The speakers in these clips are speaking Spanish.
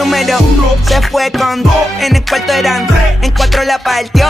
número uno se fue con dos, en el cuarto eran tres, en cuatro la partió.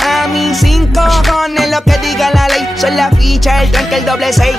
A mí cinco cojones lo que diga la ley, son la ficha, el tranque, el doble seis.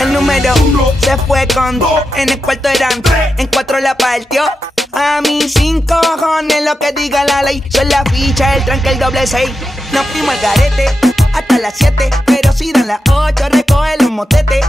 El número uno se fue con dos, en el cuarto eran tres, en cuatro la partió. A mí cinco cojones lo que diga la ley, son la ficha, el tranque, el doble seis. Nos fuimos al garete hasta las siete, pero si dan las ocho recoge los motetes.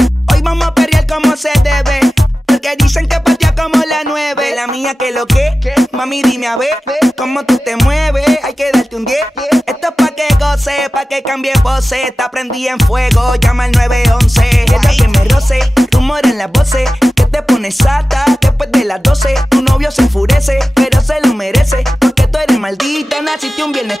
Hoy vamos a perrear como se debe. Porque dicen que como la nueve. La mía que lo que, mami dime a ver cómo tú te mueves. Hay que darte un 10. Esto es pa' que goce, pa' que cambie voces. Está prendí en fuego, llama al 911. Es que me roce, rumor en las voces. Que te pones sata después de las 12. Tu novio se enfurece, pero se lo merece. Porque tú eres maldita, naciste un viernes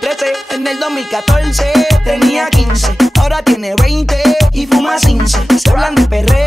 13. En el 2014 tenía 15, ahora tiene 20 y fuma 15. Se hablan de perreo,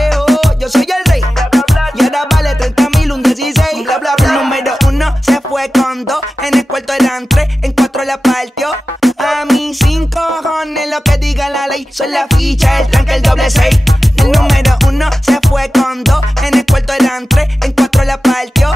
En el cuarto eran tres, en cuatro la partió. A mí cinco cojones lo que diga la ley. Son la ficha, el tranque, el doble seis. El número uno se fue con dos. En el cuarto eran tres, en cuatro la partió.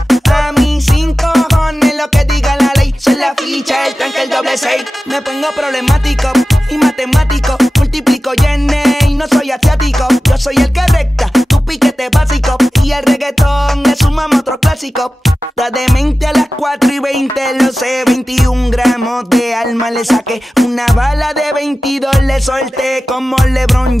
A mí cinco cojones lo que diga la ley. Son la ficha, el tranque, el doble seis. Me pongo problemático y matemático. Multiplico y y no soy asiático. Yo soy el que recta, tu piquete básico. Y el reggaetón le sumamos otro clásico. Está demente a las 4 y 20, lo sé. 21 gramos de alma le saqué. Una bala de 22 le solté. Como LeBron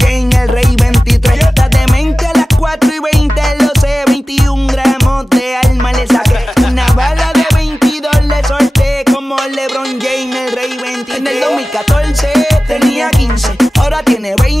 James, el rey 23. Está demente a las 4 y 20, lo sé. 21 gramos de alma le saqué. Una bala de 22 le solté. Como LeBron James, el rey 23. En el 2014 tenía 15, ahora tiene 20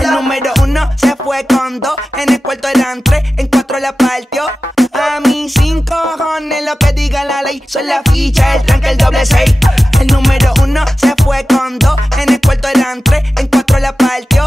El número uno se fue con dos, en el cuarto eran tres, en cuatro la partió. A mí cinco cojones lo que diga la ley, son la ficha, el tranque, el doble seis. El número uno se fue con dos, en el cuarto eran tres, en cuatro la partió.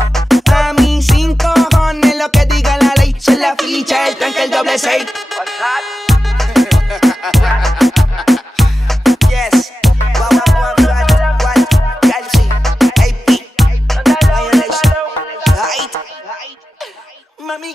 A mí cinco cojones lo que diga la ley, son la ficha, el tranque, el doble seis.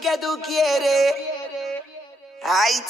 ¿Qué tú quieres? Aight.